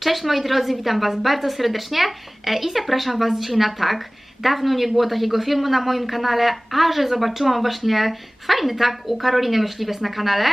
Cześć moi drodzy, witam Was bardzo serdecznie e, i zapraszam Was dzisiaj na tak. Dawno nie było takiego filmu na moim kanale, a że zobaczyłam właśnie fajny tak u Karoliny Myśliwiec na kanale,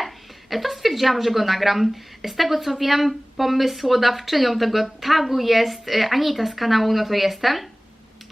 e, to stwierdziłam, że go nagram. Z tego co wiem, pomysłodawczynią tego tagu jest e, Anita z kanału No to Jestem.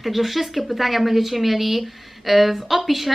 Także wszystkie pytania będziecie mieli w opisie.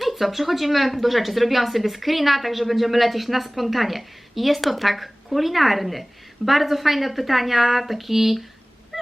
No i co, przechodzimy do rzeczy. Zrobiłam sobie screena, także będziemy lecieć na spontanie. I jest to tak kulinarny. Bardzo fajne pytania, taki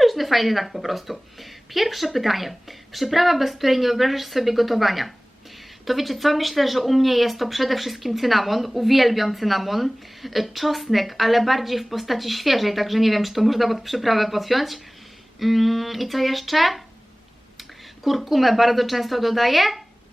luźny, fajny tak po prostu. Pierwsze pytanie. Przyprawa, bez której nie wyobrażasz sobie gotowania. To wiecie co? Myślę, że u mnie jest to przede wszystkim cynamon. Uwielbiam cynamon. Y, Czosnek, ale bardziej w postaci świeżej, także nie wiem, czy to można pod przyprawę podpiąć. Mm, I co jeszcze? Kurkumę bardzo często dodaję.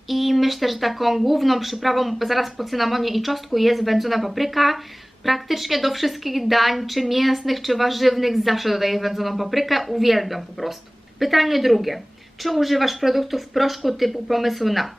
I myślę, że taką główną przyprawą zaraz po cynamonie i czosnku jest wędzona papryka. Praktycznie do wszystkich dań, czy mięsnych, czy warzywnych, zawsze dodaję wędzoną paprykę. Uwielbiam po prostu. Pytanie drugie. Czy używasz produktów w proszku typu pomysł na?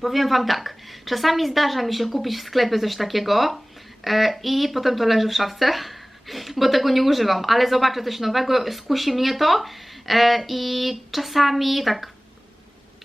Powiem Wam tak. Czasami zdarza mi się kupić w sklepie coś takiego e, i potem to leży w szafce, bo tego nie używam, ale zobaczę coś nowego, skusi mnie to e, i czasami tak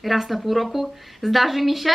raz na pół roku zdarzy mi się,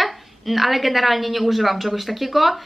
mm, ale generalnie nie używam czegoś takiego.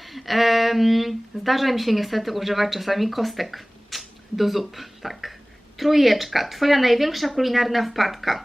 Zdarza mi się niestety używać czasami kostek do zup, tak. Trójeczka, Twoja największa kulinarna wpadka.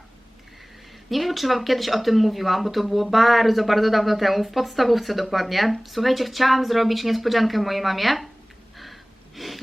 Nie wiem, czy Wam kiedyś o tym mówiłam, bo to było bardzo, bardzo dawno temu, w podstawówce dokładnie. Słuchajcie, chciałam zrobić niespodziankę mojej mamie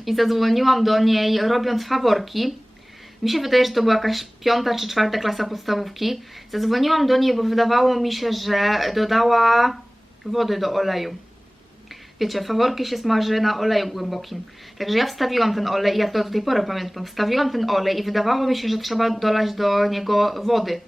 i zadzwoniłam do niej robiąc faworki. Mi się wydaje, że to była jakaś piąta czy czwarta klasa podstawówki. Zadzwoniłam do niej, bo wydawało mi się, że dodała wody do oleju. Wiecie, faworki się smaży na oleju głębokim. Także ja wstawiłam ten olej, ja to do tej pory pamiętam, wstawiłam ten olej i wydawało mi się, że trzeba dolać do niego wody.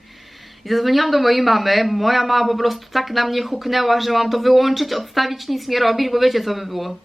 I zadzwoniłam do mojej mamy, moja mama po prostu tak na mnie huknęła, że mam to wyłączyć, odstawić, nic nie robić, bo wiecie co by było.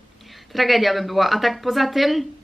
Tragedia by była. A tak poza tym,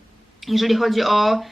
jeżeli chodzi o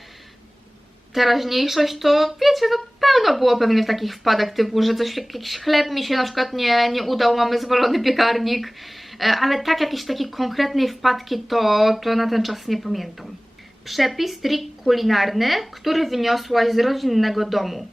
teraźniejszość, to wiecie, no pełno było pewnie takich wpadek typu, że coś, jakiś chleb mi się na przykład nie, nie udał, mamy zwolony piekarnik, e, ale tak jakiejś takiej konkretnej wpadki to, to na ten czas nie pamiętam. Przepis, trik kulinarny, który wyniosłaś z rodzinnego domu.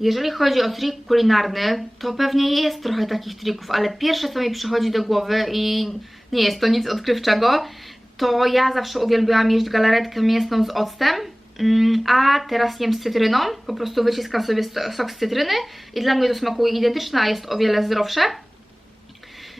Jeżeli chodzi o trik kulinarny, to pewnie jest trochę takich trików, ale pierwsze co mi przychodzi do głowy i nie jest to nic odkrywczego, to ja zawsze uwielbiałam jeść galaretkę mięsną z octem, a teraz jem z cytryną. Po prostu wyciskam sobie sok z cytryny i dla mnie to smakuje identycznie, a jest o wiele zdrowsze.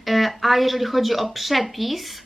E, A jeżeli chodzi o przepis,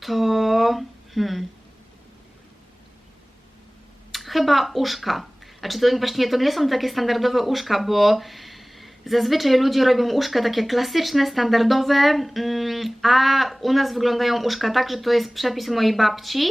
to hmm, chyba uszka. Znaczy to właśnie to nie są takie standardowe uszka, bo zazwyczaj ludzie robią uszka takie klasyczne, standardowe, mm, a u nas wyglądają uszka tak, że to jest przepis mojej babci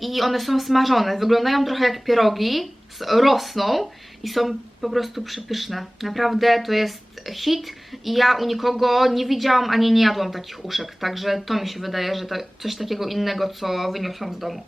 i one są smażone. Wyglądają trochę jak pierogi, rosną i są po prostu przepyszne. Naprawdę to jest hit i ja u nikogo nie widziałam ani nie jadłam takich uszek, także to mi się wydaje, że to coś takiego innego, co wyniosłam z domu.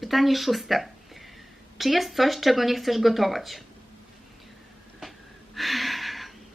Pytanie szóste. Czy jest coś, czego nie chcesz gotować?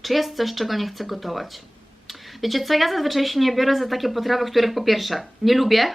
Czy jest coś, czego nie chcę gotować? Wiecie co, ja zazwyczaj się nie biorę za takie potrawy, których po pierwsze nie lubię,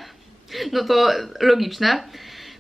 no to logiczne.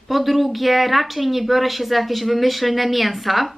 Po drugie, raczej nie biorę się za jakieś wymyślne mięsa.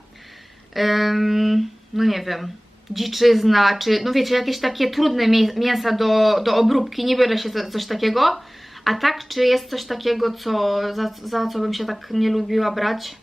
Ym, no nie wiem, dziczyzna, czy no wiecie, jakieś takie trudne mię- mięsa do, do obróbki, nie biorę się za coś takiego. A tak, czy jest coś takiego, co, za, za co bym się tak nie lubiła brać?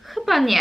Chyba nie.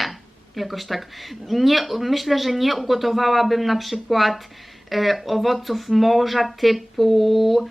Jakoś tak. Nie, myślę, że nie ugotowałabym na przykład e, owoców morza typu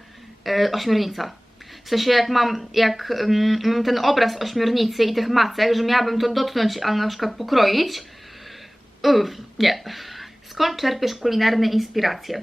ośmiornica. W sensie jak mam, jak mam ten obraz ośmiornicy i tych macek, że miałabym to dotknąć, a na przykład pokroić. Uff, nie. Skąd czerpiesz kulinarne inspiracje?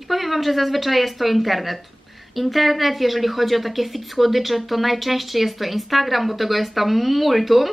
I powiem Wam, że zazwyczaj jest to internet. Internet, jeżeli chodzi o takie fit słodycze, to najczęściej jest to Instagram, bo tego jest tam multum,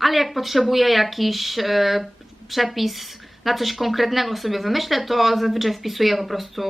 ale jak potrzebuję jakiś e, przepis na coś konkretnego sobie wymyślę, to zazwyczaj wpisuję po prostu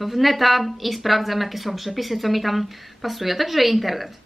w neta i sprawdzam, jakie są przepisy, co mi tam pasuje. Także internet.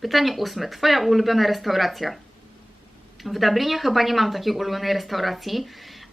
Pytanie ósme. Twoja ulubiona restauracja? W Dublinie chyba nie mam takiej ulubionej restauracji,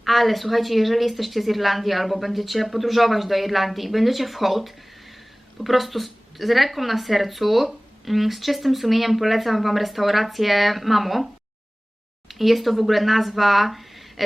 ale słuchajcie, jeżeli jesteście z Irlandii albo będziecie podróżować do Irlandii i będziecie w Hołd, po prostu z, z ręką na sercu Mm, Z czystym sumieniem polecam Wam restaurację Mamo. Jest to w ogóle nazwa,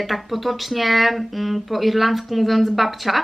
tak potocznie, mm, po irlandzku mówiąc, babcia.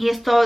Jest to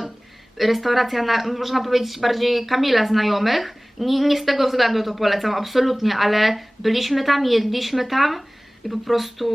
restauracja, na, można powiedzieć, bardziej Kamila znajomych. Nie, nie z tego względu to polecam, absolutnie, ale byliśmy tam, jedliśmy tam i po prostu,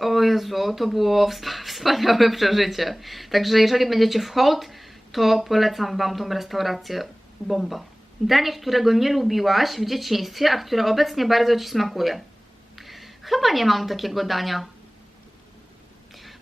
o Jezu, to było wsp- wspaniałe przeżycie. Także jeżeli będziecie w hołd, to polecam Wam tą restaurację. Bomba. Danie, którego nie lubiłaś w dzieciństwie, a które obecnie bardzo Ci smakuje. Chyba nie mam takiego dania.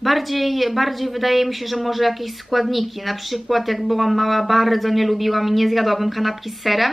Bardziej, bardziej wydaje mi się, że może jakieś składniki. Na przykład jak byłam mała, bardzo nie lubiłam i nie zjadłabym kanapki z serem.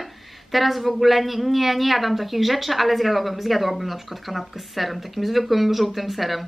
Teraz w ogóle nie, nie, nie jadam takich rzeczy, ale zjadłabym, zjadłabym na przykład kanapkę z serem, takim zwykłym, żółtym serem.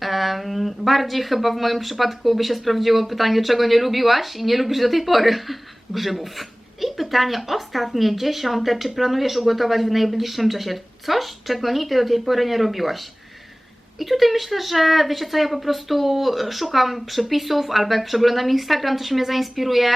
Em, bardziej chyba w moim przypadku by się sprawdziło pytanie, czego nie lubiłaś i nie lubisz do tej pory. Grzybów. I pytanie ostatnie, dziesiąte. Czy planujesz ugotować w najbliższym czasie coś, czego nigdy do tej pory nie robiłaś? I tutaj myślę, że wiecie co, ja po prostu szukam przepisów, albo jak przeglądam Instagram, coś mnie zainspiruje.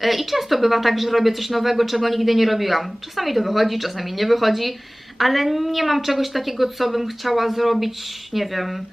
E, I często bywa tak, że robię coś nowego, czego nigdy nie robiłam. Czasami to wychodzi, czasami nie wychodzi, ale nie mam czegoś takiego, co bym chciała zrobić, nie wiem,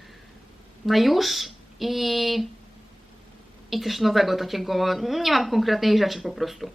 na już i, i też nowego takiego. Nie mam konkretnej rzeczy po prostu.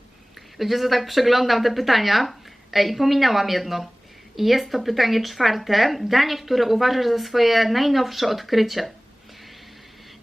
Wiecie co, tak przeglądam te pytania e, i pominęłam jedno. I jest to pytanie czwarte. Danie, które uważasz za swoje najnowsze odkrycie.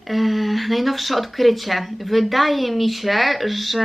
E, najnowsze odkrycie. Wydaje mi się, że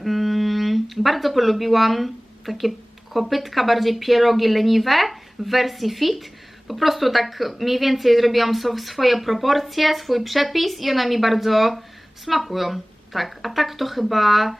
mm, bardzo polubiłam takie kopytka, bardziej pierogi leniwe w wersji fit. Po prostu tak mniej więcej zrobiłam swoje proporcje, swój przepis i one mi bardzo smakują. Tak, a tak to chyba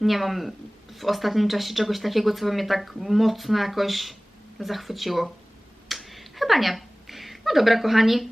nie mam w ostatnim czasie czegoś takiego, co by mnie tak mocno jakoś zachwyciło. Chyba nie. No dobra, kochani,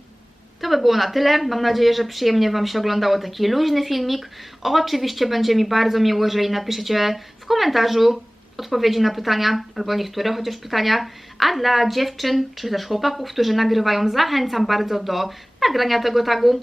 to by było na tyle. Mam nadzieję, że przyjemnie Wam się oglądało taki luźny filmik. Oczywiście będzie mi bardzo miło, jeżeli napiszecie w komentarzu odpowiedzi na pytania, albo niektóre chociaż pytania. A dla dziewczyn, czy też chłopaków, którzy nagrywają, zachęcam bardzo do nagrania tego tagu.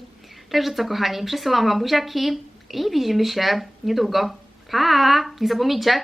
Także co, kochani, przesyłam Wam buziaki i widzimy się niedługo. Pa! Nie zapomnijcie,